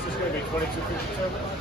2252.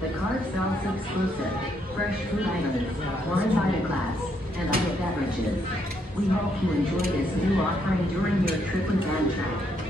The card sells exclusive, fresh food items, wine by the glass, and other beverages. We hope you enjoy this new offering during your trip with Amtrak.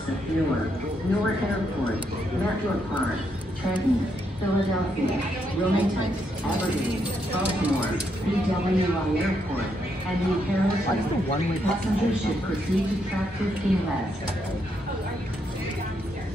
Stops at Newark, Newark Airport, Metro Park, Trenton, Philadelphia, Wilmington, Aberdeen, Baltimore, BWI Airport, and Paris. The one-way Passengers should proceed to track 15 west.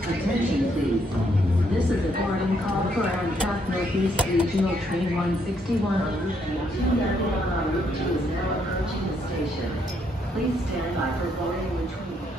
Attention please. This is a boarding call for Amtrak Northeast Regional Train 161 on route 291 on route 2 is now approaching the station. Please stand by for boarding between.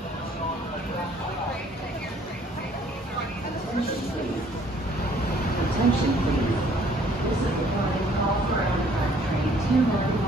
Attention please. Attention please. This is a boarding call for Amtrak Train 291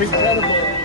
incredible.